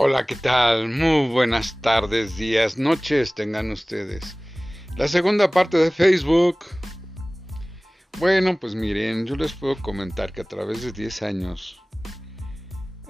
Hola, ¿qué tal? Muy buenas tardes, días, noches tengan ustedes. La segunda parte de Facebook. Bueno, pues miren, yo les puedo comentar que a través de 10 años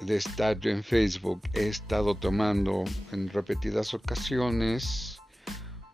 de estar yo en Facebook he estado tomando en repetidas ocasiones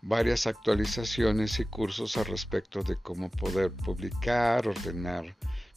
varias actualizaciones y cursos al respecto de cómo poder publicar, ordenar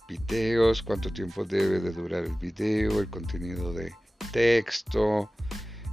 videos, cuánto tiempo debe de durar el video, el contenido de texto,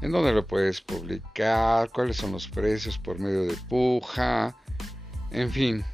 en dónde lo puedes publicar, cuáles son los precios por medio de puja, en fin,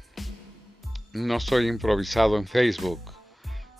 no soy improvisado en Facebook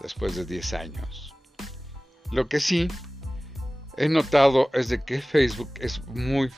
después de 10 años. Lo que sí he notado es de que Facebook es muy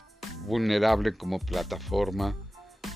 vulnerable como plataforma,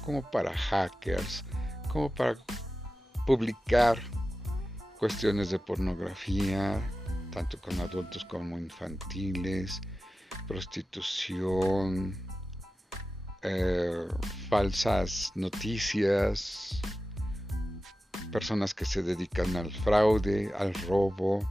como para hackers, como para publicar cuestiones de pornografía, tanto con adultos como infantiles, prostitución, eh, falsas noticias, personas que se dedican al fraude, al robo,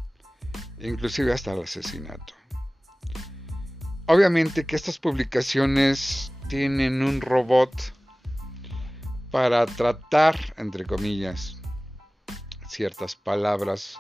inclusive hasta al asesinato. Obviamente que estas publicaciones tienen un robot para tratar, entre comillas, ciertas palabras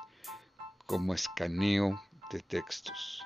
como escaneo de textos.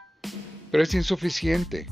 Pero es insuficiente,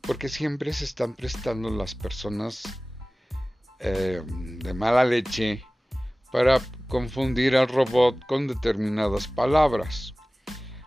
porque siempre se están prestando las personas eh, de mala leche para confundir al robot con determinadas palabras.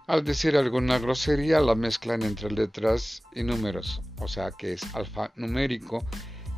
Al decir alguna grosería la mezclan entre letras y números, o sea que es alfanumérico,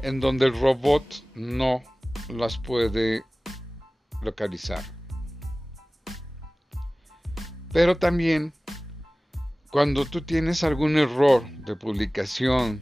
en donde el robot no las puede localizar. Pero también cuando tú tienes algún error de publicación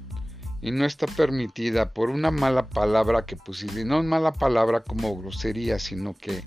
y no está permitida por una mala palabra que pusiste, no es mala palabra como grosería, sino que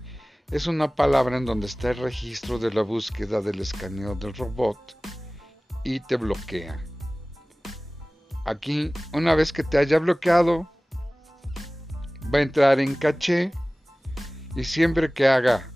es una palabra en donde está el registro de la búsqueda del escaneo del robot y te bloquea. Aquí, una vez que te haya bloqueado, va a entrar en caché y siempre que haga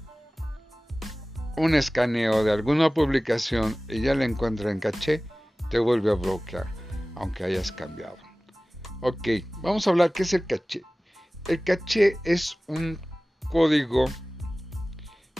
un escaneo de alguna publicación y ya la encuentra en caché, te vuelve a bloquear, aunque hayas cambiado. Ok, vamos a hablar qué es el caché. El caché es un código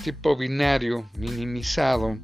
tipo binario minimizado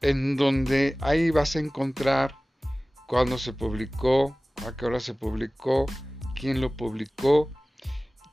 en donde ahí vas a encontrar cuándo se publicó, a qué hora se publicó, quién lo publicó.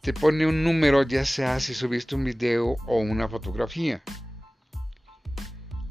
Te pone un número ya sea si subiste un video o una fotografía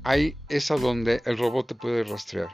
ahí es a donde el robot te puede rastrear.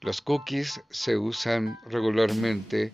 Los cookies se usan regularmente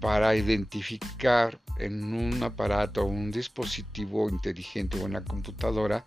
para identificar en un aparato o un dispositivo inteligente o una computadora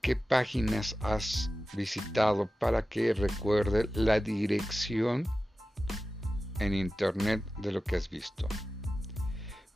qué páginas has visitado para que recuerde la dirección en internet de lo que has visto.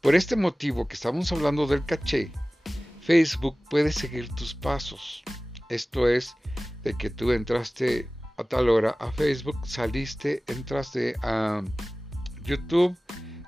Por este motivo que estamos hablando del caché, Facebook puede seguir tus pasos. Esto es de que tú entraste a tal hora a Facebook, saliste, entraste a YouTube,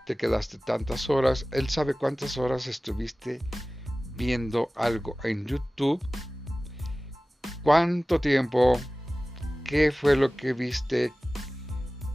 te quedaste tantas horas, él sabe cuántas horas estuviste viendo algo en YouTube, cuánto tiempo, qué fue lo que viste,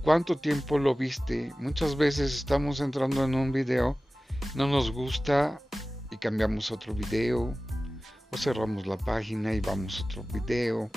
cuánto tiempo lo viste. Muchas veces estamos entrando en un video, no nos gusta y cambiamos otro video o cerramos la página y vamos a otro video.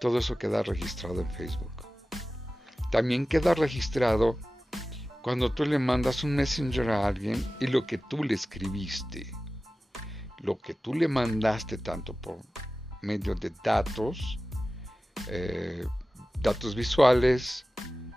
Todo eso queda registrado en Facebook. También queda registrado cuando tú le mandas un messenger a alguien y lo que tú le escribiste. Lo que tú le mandaste tanto por medio de datos, eh, datos visuales,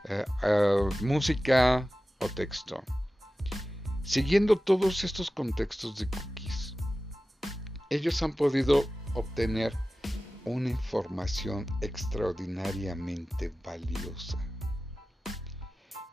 eh, eh, música o texto. Siguiendo todos estos contextos de ellos han podido obtener una información extraordinariamente valiosa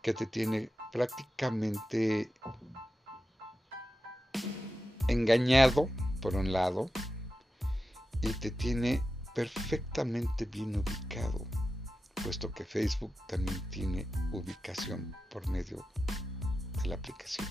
que te tiene prácticamente engañado por un lado y te tiene perfectamente bien ubicado puesto que Facebook también tiene ubicación por medio de la aplicación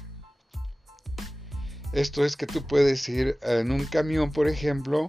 esto es que tú puedes ir en un camión, por ejemplo,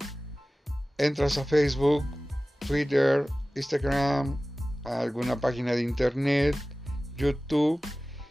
entras a Facebook, Twitter, Instagram, alguna página de internet, YouTube,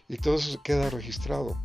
y todo eso queda registrado.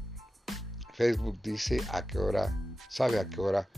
Facebook dice a qué hora, sabe a qué hora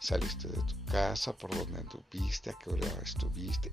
saliste de tu casa, por dónde anduviste, a qué hora estuviste,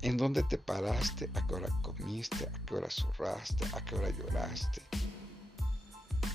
en dónde te paraste, a qué hora comiste, a qué hora zurraste, a qué hora lloraste.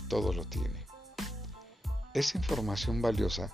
Todo lo tiene. Esa información valiosa,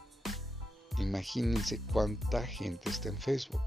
imagínense cuánta gente está en Facebook.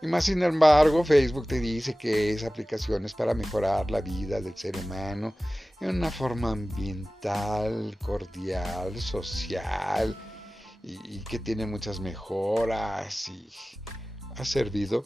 Y más sin embargo, Facebook te dice que es para mejorar la vida del ser humano en una forma ambiental, cordial, social y, que tiene muchas mejoras y ha servido.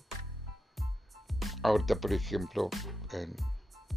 Ahorita, por ejemplo,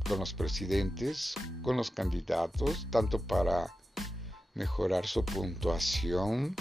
con los presidentes, con los candidatos, tanto para mejorar su puntuación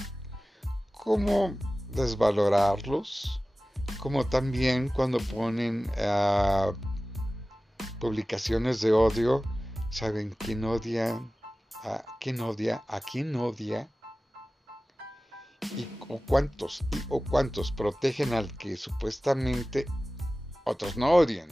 como desvalorarlos como también cuando ponen ah, publicaciones de odio, saben quién odia, a quién odia, a quién odia y o cuántos o cuántos protegen al que supuestamente otros no odian.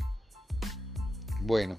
Bueno,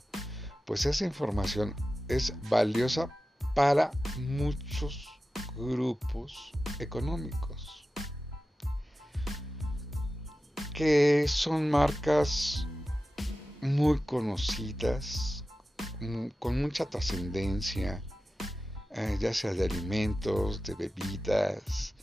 pues esa información es valiosa para muchos grupos económicos que son marcas muy conocidas, mm, con mucha trascendencia, eh, ya sea de alimentos, de bebidas,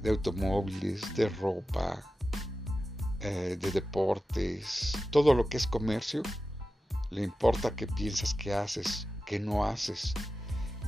de automóviles, de ropa, eh, de deportes, todo lo que es comercio, le importa qué piensas que haces, qué no haces,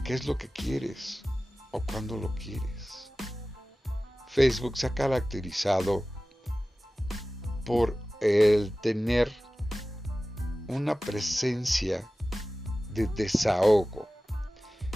qué es lo que quieres o cuándo lo quieres. Facebook se ha caracterizado por el tener una presencia de desahogo.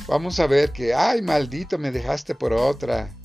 Vamos a ver que, ay, maldito, me dejaste por otra.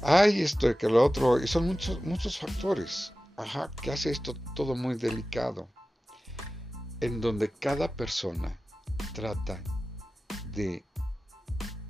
Ay, esto que lo otro. Y son muchos, muchos factores. Ajá, que hace esto todo muy delicado. En donde cada persona trata de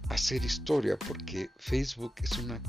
hacer historia porque Facebook es una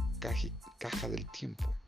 caja del tiempo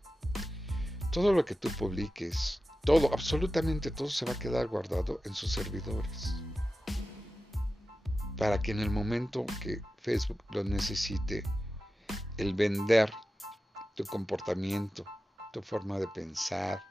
todo lo que tú publiques, todo, absolutamente todo se va a quedar guardado en sus servidores. Para que en el momento que Facebook lo necesite, el vender tu comportamiento, tu forma de pensar,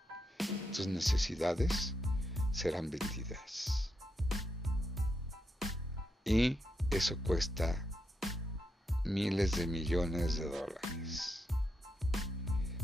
tus necesidades, serán vendidas. Y eso cuesta miles de millones de dólares.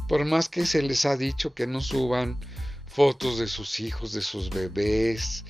Por más que se les ha dicho que no suban fotos de sus hijos, de sus bebés,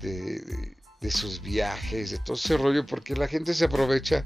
de, sus viajes, de todo ese rollo, porque la gente se aprovecha,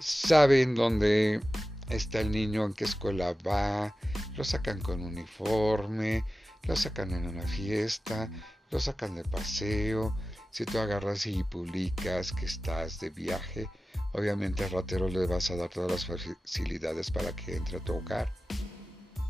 saben dónde está el niño, en qué escuela va, lo sacan con uniforme, lo sacan en una fiesta, lo sacan de paseo. Si tú agarras y publicas que estás de viaje, obviamente al ratero le vas a dar todas las facilidades para que entre a tu hogar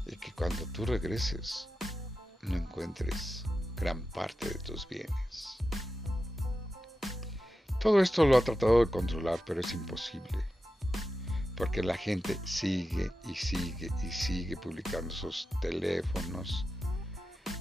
y que cuando tú regreses no encuentres gran parte de tus bienes. Todo esto lo ha tratado de controlar, pero es imposible, porque la gente sigue y sigue y sigue publicando sus teléfonos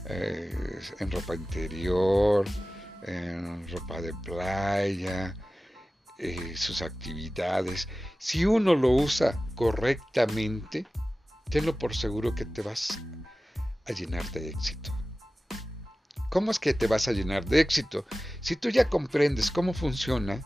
en ropa interior, en ropa de playa, eh, sus actividades. Si uno lo usa correctamente, tenlo por seguro que te vas a llenar de éxito. ¿Cómo es que te vas a llenar de éxito? Si tú ya comprendes cómo funciona,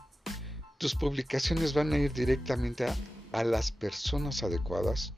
tus publicaciones van a ir directamente a las personas adecuadas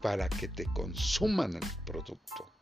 para que te consuman el producto.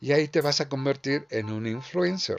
Y ahí te vas a convertir en un influencer.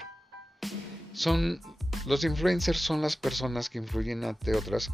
Son los influencers son las personas que influyen ante otras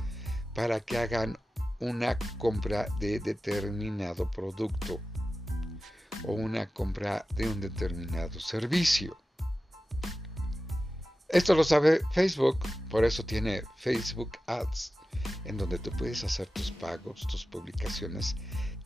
para que hagan una compra de determinado producto o una compra de un determinado servicio. Esto lo sabe Facebook, por eso tiene Facebook Ads, en donde tú puedes hacer tus pagos, tus publicaciones,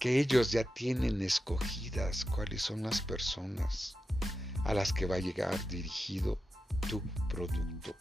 que ellos ya tienen escogidas cuáles son las personas a las que va a llegar dirigido tu producto.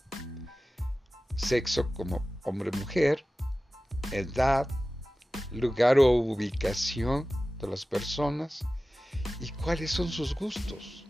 Sexo como hombre-mujer, edad, lugar o ubicación de las personas y cuáles son sus gustos.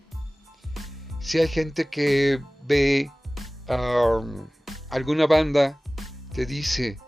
Si hay gente que ve um, alguna banda, te dice,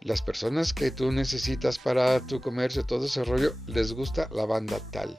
las personas que tú necesitas para tu comercio, todo ese rollo, les gusta la banda tal.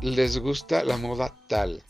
Les gusta la moda tal.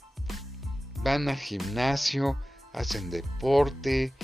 Van al gimnasio, hacen deporte,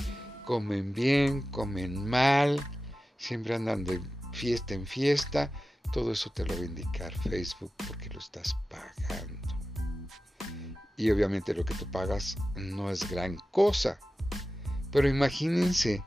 comen bien, comen mal, siempre andan de fiesta en fiesta. Todo eso te lo va a indicar Facebook porque lo estás pagando. Y obviamente lo que tú pagas no es gran cosa. Pero imagínense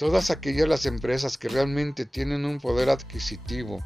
todas aquellas las empresas que realmente tienen un poder adquisitivo,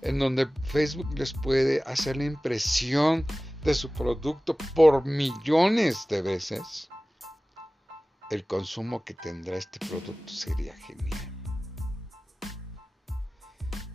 en donde Facebook les puede hacer la impresión de su producto por millones de veces, el consumo que tendrá este producto sería genial.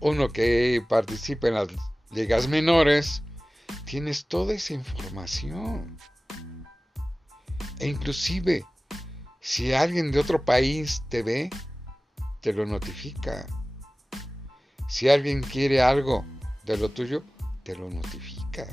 Uno que participa en las ligas menores, tienes toda esa información. E inclusive si alguien de otro país te ve, te lo notifica. Si alguien quiere algo de lo tuyo, te lo notifica.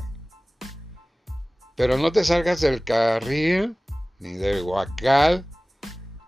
Pero no te salgas del carril ni del guacal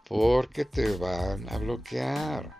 porque te van a bloquear.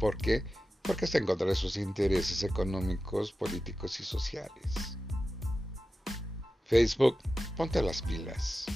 ¿Por qué? Porque está en contra de sus intereses económicos, políticos y sociales. Facebook, ponte las pilas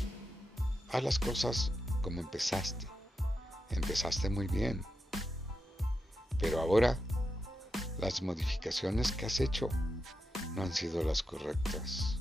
las cosas como empezaste. Empezaste muy bien. Pero ahora las modificaciones que has hecho no han sido las correctas.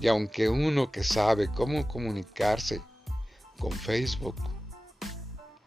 Y aunque uno que sabe cómo comunicarse con Facebook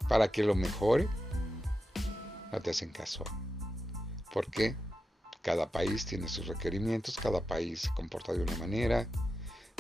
para que lo mejore, no te hacen caso. Porque cada país tiene sus requerimientos, cada país se comporta de una manera,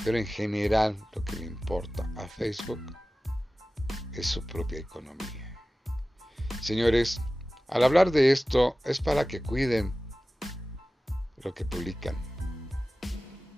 pero en general lo que le importa a Facebook es su propia economía. Señores, al hablar de esto es para que cuiden lo que publican.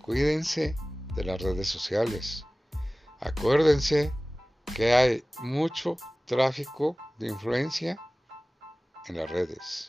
Cuídense de las redes sociales. Acuérdense que hay mucho tráfico de influencia en las redes.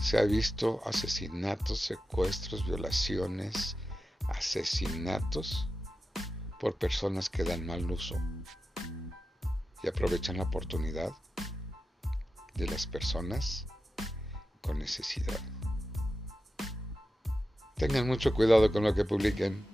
Se ha visto asesinatos, secuestros, violaciones, asesinatos por personas que dan mal uso y aprovechan la oportunidad de las personas con necesidad. Tengan mucho cuidado con lo que publiquen.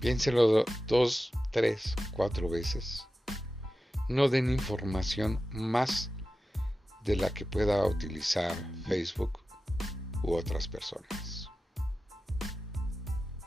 Piénsenlo dos, tres, cuatro veces. No den información más de la que pueda utilizar Facebook u otras personas.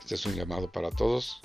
Este es un llamado para todos.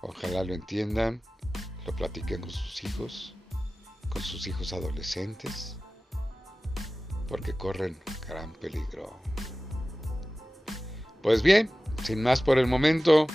Ojalá lo entiendan, lo platiquen con sus hijos, con sus hijos adolescentes, porque corren gran peligro. Pues bien, sin más por el momento,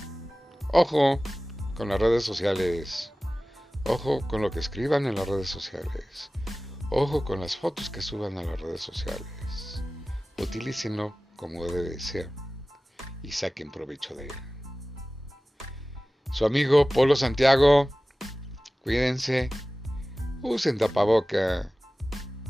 ojo con las redes sociales. Ojo con lo que escriban en las redes sociales. Ojo con las fotos que suban a las redes sociales. Utilícenlo como debe ser y saquen provecho de él. Su amigo Polo Santiago, cuídense, usen tapaboca,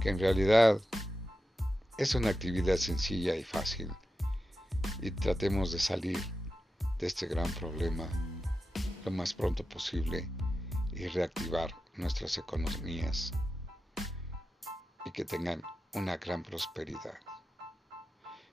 que en realidad es una actividad sencilla y fácil, y tratemos de salir de este gran problema lo más pronto posible y reactivar nuestras economías y que tengan una gran prosperidad.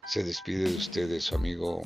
Se despide de ustedes su amigo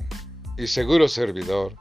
y seguro servidor,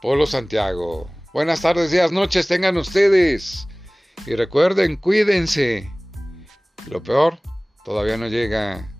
Polo Santiago. Buenas tardes, días, noches tengan ustedes. Y recuerden, cuídense. Lo peor todavía no llega.